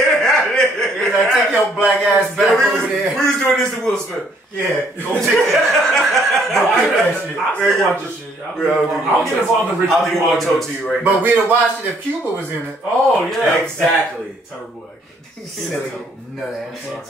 Like, take your black ass back Yeah, we, over was, there. we was doing this to Will Smith. Yeah, go take that. Go I, take that shit. I still watch this shit. I'll, Bro, I'll, I'll get involved in rich I'll even people want talk to you right But now. we'd have watched it if Cuba was in it. Oh yeah, Exactly. Terrible acting. Silly nut I'm ass. sorry.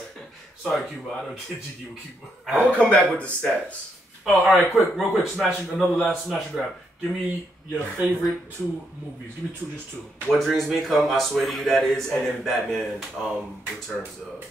Sorry, Cuba. I don't get you, Cuba. I'm gonna come back with the stats. Oh, all right, quick, real quick, smashing another last smash and grab. Give me your favorite two movies. Give me two, just two. What Dreams May Come, I swear to you that is, and then Batman um, Returns. Uh,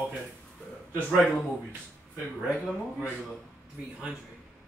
Okay, just regular movies. Favorite Regular movie? regular. Three hundred.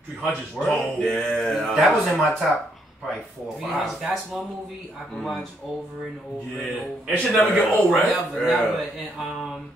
Three hundred. Word? Dope. yeah. That was in my top probably four or five. That's one movie I can Mm. watch over and over Yeah, and over. it should never get old, right? Never, Yeah. never. And um,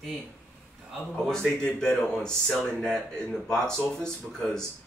damn, the other I one. wish they did better on selling that in the box office because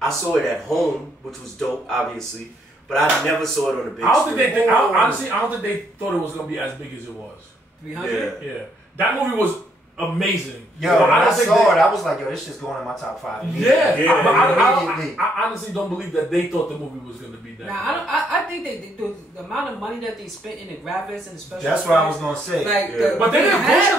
I saw it at home, which was dope, obviously, but I never saw it on the big I don't think screen. they think. I, honestly, I don't think they thought it was gonna be as big as it was. Three hundred. Yeah. Yeah, that movie was amazing. Yo, But when I, don't saw they- it, I was like, yo, this shit's going in my top five. Yeah, Yeah, I, but I, I, I. I honestly don't believe that they thought the movie was gonna be that. Now I don't. I, I think they, the, the amount of money that they spent in the graphics and the special. That's what I was gonna say. Like, Yeah. the, But they didn't had- push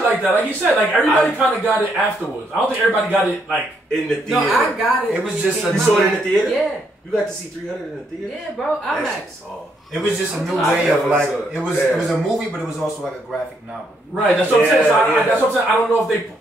it like that. Like you said, like everybody kind of got it afterwards. I don't think everybody got it like. in the theater. No, I got it. It was just came a- You saw it in the theater? Yeah, You got to see 300 in the theater? yeah, bro. I'm That like, shit's hard. It was just a new way of like saw it. it was Yeah. it was a movie, but it was also like a graphic novel. Right. That's what I'm saying. So I, Yeah, I, that's what I'm saying. I don't know if they.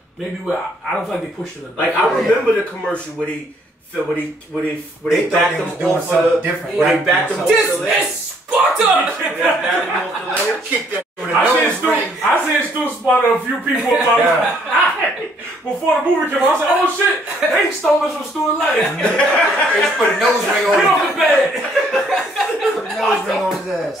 Maybe we- I, I don't feel like they pushed it. enough. Like, I remember the commercial where they, where they, where they, where they, They thought backed they was doing off something of the, different. Where they right? backed them off This the ledge. is Sparta. They backed them off the ledge. Kick that with a I seen nose Stu. I seen Stu spotted a few people about before the movie came out. I was like, oh shit, they stole this from Stu and Lennon. They just put a nose ring on Get him. off the bed. Put a nose ring on his ass.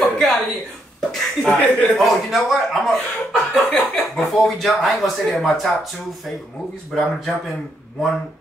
fuck out of here. Alright. Oh, you know what? I'm a, before we jump. I ain't gonna say they're my top two favorite movies, but I'm gonna jump in one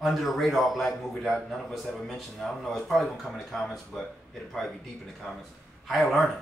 under the radar black movie that none of us ever mentioned. I don't know. It's probably gonna come in the comments, but it'll probably be deep in the comments. Higher Learning.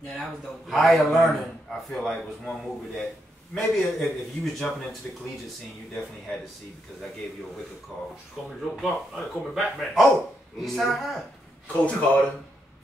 Yeah, that was dope. Higher Learning. I feel like was one movie that maybe if, if you was jumping into the collegiate scene, you definitely had to see because I gave you a wake-up call. Call me Joe Clark. I call me Batman. Oh. Eastside High. Coach Carter.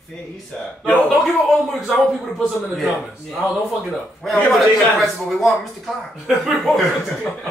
Fair East Side. No, don't, don't give up all the movies because I want people to put some in the Yeah. comments. Yeah. Oh, don't fuck it up. We don't Yeah, want but a they principal. We want Mr. Clark. We want it.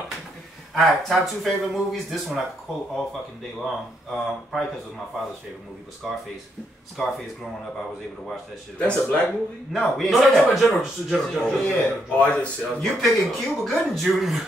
All right, top two favorite movies. This one I could quote all fucking day long. Um, probably because it was my father's favorite movie, but Scarface. Scarface. Growing up, I was able to watch that shit. That's a black movie. No, we didn't No, say that's that. about general, just a general, general, general, Yeah. general, Oh, I just. I You picking Cuba Gooding Jr.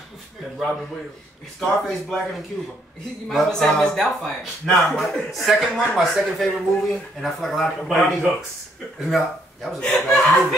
And Robin Williams. Scarface blacker than Cuba. You might as well say But, uh, Miss Doubtfire. Nah, my second one, my second favorite movie, and I feel like a lot of people Mighty probably Ducks. no, that was a good ass movie.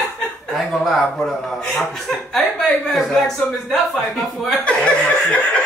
I ain't gonna lie, I bought a, uh, hockey stick. Everybody mad Cause, uh, black so Miss Doubtfire before. That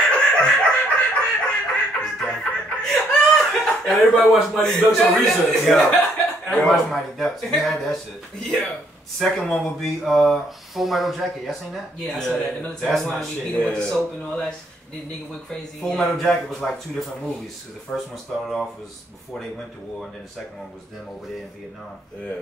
And everybody watched Mighty Ducks on recess. was my shit. Yo, I Everybody- watched Mighty Ducks. We had that shit. yeah. Second one would be uh, Full Metal Jacket. Y'all seen that? Yeah, I saw that. Another That's time my when we shit, beat him with the soap and all that. Then nigga went crazy. Full yeah. Metal Jacket was like two different movies. 'cause the first one started off was before they went to war, and then the second one was them over there in Vietnam. Yeah.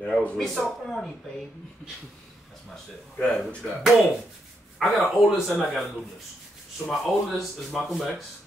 Yeah, that was Be really. so horny, baby. That's my shit. Go ahead, what you got? Boom. I got an oldest and I got a new list. So my oldest is Malcolm X.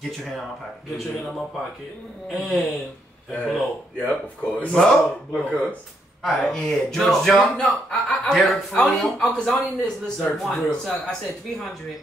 Get your hand on my pocket. Get your hand in my pocket. Mm-hmm. And, and Blow. Yep, of course. Blow? Blow. Of course. All right, yeah, No, George Jump. No, I, I, I, Derek I, I only, oh, cause I only list list one. So I said 300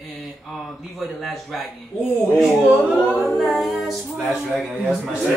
and um, Leroy the Last Dragon. Ooh, Ooh. you The last one. Last Dragon, yeah, that's my shit.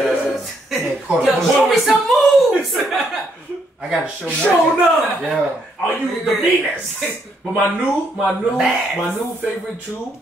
Yeah. Yeah, Yo, a show bullet. me some moves. I got to show Show nothing. up. Yeah. Are you the Venus? but my new, my new, Bass. my new favorite two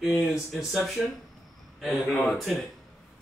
is Inception and uh, Mhm. Tenet.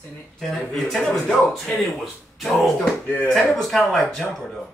Tenet. Tenet, yeah, Tenet was dope. Tenet was Tenet was dope. dope. Yeah. Tenet was kind of like Jumper though.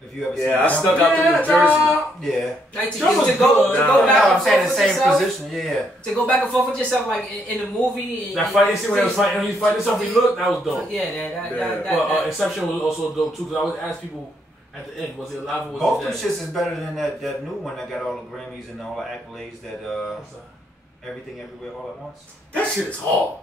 If you ever Yeah, I stuck Jumper. out to New Jersey. dog. Yeah. Like to, Jump to, go, good. to Nah. go No, back I'm and saying the forth same with yourself. position. Yeah. To go back and forth with yourself, like in, in the movie. That and- fight, you see when he was fighting, when he was fighting something, look, that was dope. Yeah, that, that, Yeah. that, that, But uh, that- Inception was also dope too, because I would ask people at the end, was it alive or was Both he them dead? shits is better than that, that new one that got all the Grammys and all the accolades that uh, that? everything everywhere all at once. That shit is hard.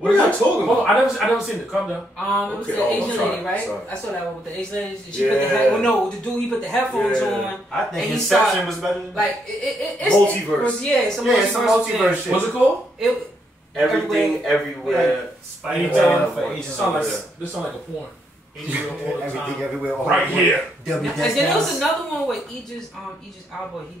What are you talking Oh, about? I never, I never seen it. Calm down. Um, it was Okay, the oh, Asian sorry, lady, right? sorry. I saw that one with the Asian lady. She put the head, well, no, the dude he put the headphones Yeah. on. I think And he Inception started- was better than Like it, it, it, it's Multiverse. It was, yeah, it's a Yeah, it's a multiverse. multiverse shit. Was it cool? It, Everything, everywhere. Anytime. Yeah, for This Asian sound like this sound like a porn. Anytime, all the Everything everywhere all Right here. W and then there was another one where Idris, um, Idris Elba, he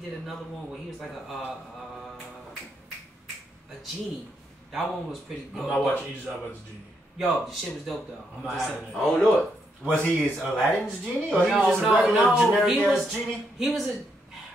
did another one where he was like a uh, uh, a genie. That one was pretty good. I'm not watching Idris Elba's Genie. Yo, the shit was dope though. I'm not just having saying. I don't know it. Was he his Aladdin's genie or he No, was just no, a regular no, generic he ass was- genie? He was a,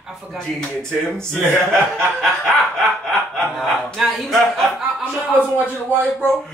I forgot. Genie and Tim's. Nah. Nah, he was. I, I, I'm, Shit, I'm, wasn't watching The Wire, bro.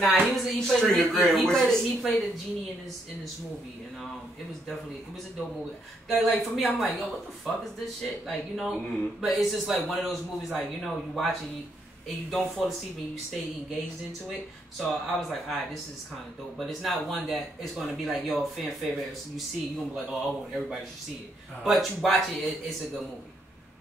Nah, he was. A, he played. Street He, he, he played. A, he played a genie in this in this movie, and um, it was definitely it was a dope movie. Like, like for me, I'm like, yo, what the fuck is this shit? Like, you know. Mhm. But it's just like one of those movies, like you know, you watch it, you, and you don't fall asleep, and you stay engaged into it. So I was like, all right, this is kind of dope. But it's not one that it's going to be like, yo, fan favorite. So you see, you're gonna be like, oh, I want everybody should see it. Uh-huh. But you watch it, it, it's a good movie.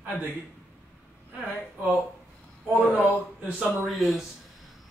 I dig it. Alright. Well, all in all, in summary is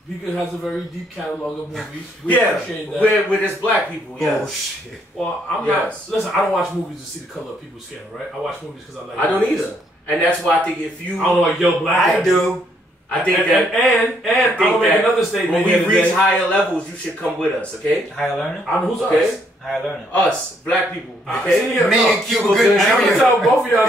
Vika has a very deep catalog of movies. We Yeah, appreciate that. with, with his black people, Oh shit. well, I'm Yes. not. Listen, I don't watch movies to see the color of people's skin, right? I watch movies because I like. I don't movies. either. And that's why I think if you, I don't know, like yo, black. I do. I think And that and, and, and I'm gonna make another statement. when we reach today. higher levels, you should come with us, okay? Higher learning? I'm who's Okay. us? I learned it. Us, black people. Ah, okay? Me and Cuba Gooding Jr. I'm gonna tell both of y'all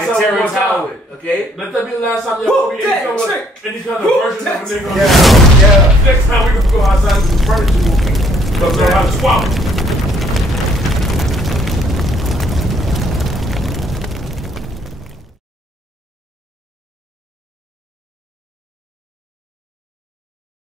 something one time. Okay? Let that be the last time y'all be any kind of, any kind of version of a nigga. Yeah. yeah. Next time we gonna go outside and do furniture moving, But know how to swallow.